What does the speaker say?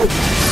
Oh!